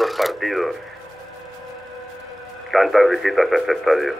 partidos, tantas visitas a este estadio,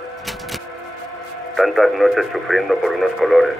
tantas noches sufriendo por unos colores.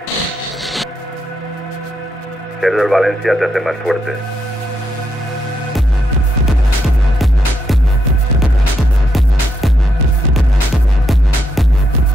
Ser del Valencia te hace más fuerte.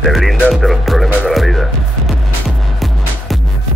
Te blinda ante los problemas de la vida.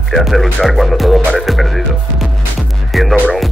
Te hace luchar cuando todo parece perdido. Siendo bronco.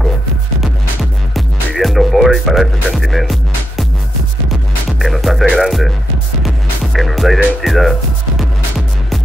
Por y para ese sentimiento. Que nos hace grandes. Que nos da identidad.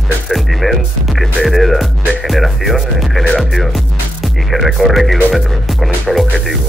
El sentimiento que se hereda de generación en generación y que recorre kilómetros con un solo objetivo.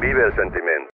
Vive el sentimiento.